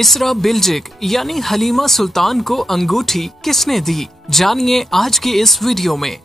इसरा बिल्जिक यानी हलीमा सुल्तान को अंगूठी किसने दी? जानिए आज की इस वीडियो में।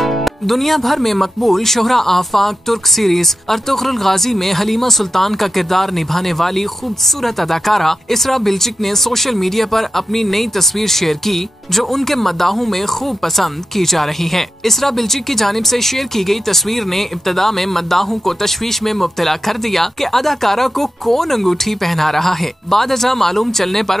दुनिया भर में मकबूल शोहरा आफाक तुर्क सीरीज़ अर्तुगरुल गाजी में हलीमा सुल्तान का किरदार निभाने वाली खूबसूरत अदाकारा इसरा बिल्चिक ने सोशल मीडिया पर अपनी नई तस्वीर शेयर की, जो उनके मद्दाहों में खूब पसंद की जा रही है। इसरा बिल्चिक की जानब से शेयर की गई तस्वीर ने इब्तदा में मद्दाहों को तशवीश में मुबतला कर दिया कि अदाकारा को कौन अंगूठी पहना रहा है। बाद अजा मालूम चलने पर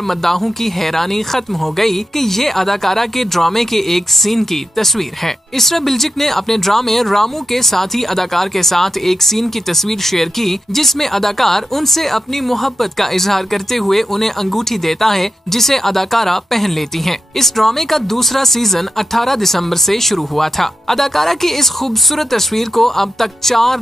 मद्दाहों की हैरानी खत्म हो गई कि ये अदाकारा के ड्रामे के एक सीन की तस्वीर है। इसरा बिल्जिक ने अपने ड्रामे रामू के साथी अदाकार के साथ एक सीन की तस्वीर शेयर की, जिसमें अदाकार उनसे अपनी मोहब्बत का इजहार करते हुए उन्हें अंगूठी देता है, जिसे अदाकारा पहन लेती हैं। इस ड्रामे का दूसरा सीज़न 18 दिसंबर से शुरू हुआ था अदाकारा की इस खूबसूरत तस्वीर को अब तक चार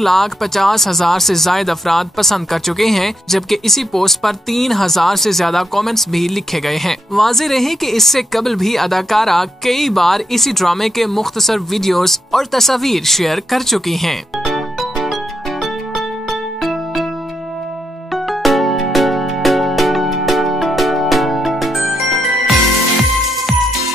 लाख पचास हज़ार ऐसी जायद अफराद पसंद कर चुके हैं, जबकि इसी पोस्ट पर तीन हज़ार से ज़्यादा कमेंट्स भी लिखे गए हैं वाजे रहे कि इससे कबल भी अदाकारा कई बार इसी ड्रामे के मुख्तसर वीडियोस और तस्वीर शेयर कर चुकी हैं।